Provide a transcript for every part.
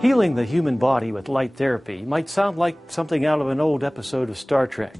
Healing the human body with light therapy might sound like something out of an old episode of Star Trek,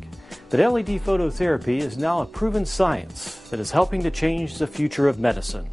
but LED phototherapy is now a proven science that is helping to change the future of medicine.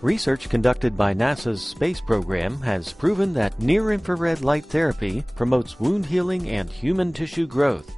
Research conducted by NASA's space program has proven that near infrared light therapy promotes wound healing and human tissue growth.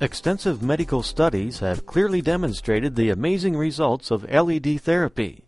Extensive medical studies have clearly demonstrated the amazing results of LED therapy.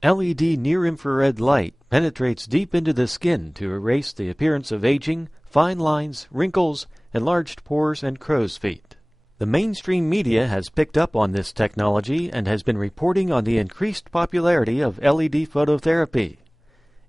LED near infrared light penetrates deep into the skin to erase the appearance of aging, fine lines, wrinkles, enlarged pores, and crow's feet. The mainstream media has picked up on this technology and has been reporting on the increased popularity of LED phototherapy.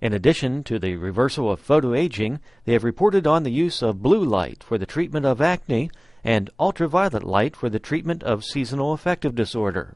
In addition to the reversal of photoaging, they have reported on the use of blue light for the treatment of acne and ultraviolet light for the treatment of seasonal affective disorder.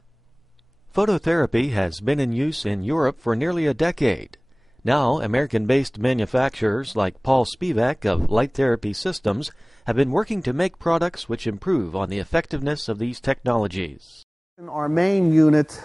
Phototherapy has been in use in Europe for nearly a decade. Now, American based manufacturers like Paul Spivak of Light Therapy Systems have been working to make products which improve on the effectiveness of these technologies. Our main unit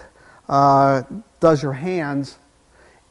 uh, does your hands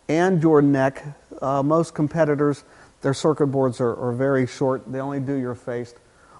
and your neck. Uh, most competitors, their circuit boards are, are very short, they only do your face.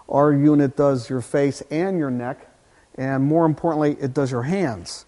Our unit does your face and your neck, and more importantly, it does your hands.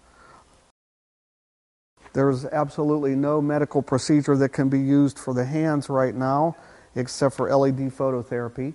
There's absolutely no medical procedure that can be used for the hands right now except for LED phototherapy.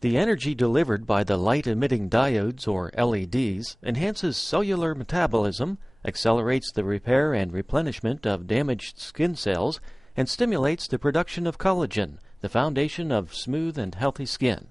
The energy delivered by the light emitting diodes, or LEDs, enhances cellular metabolism, accelerates the repair and replenishment of damaged skin cells, and stimulates the production of collagen, the foundation of smooth and healthy skin.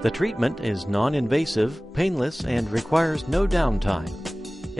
The treatment is non invasive, painless, and requires no downtime.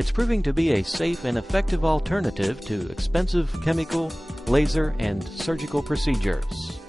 It's proving to be a safe and effective alternative to expensive chemical, laser, and surgical procedures.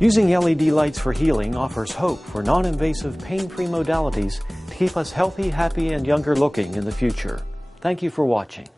Using LED lights for healing offers hope for non invasive, pain free modalities to keep us healthy, happy, and younger looking in the future. Thank you for watching.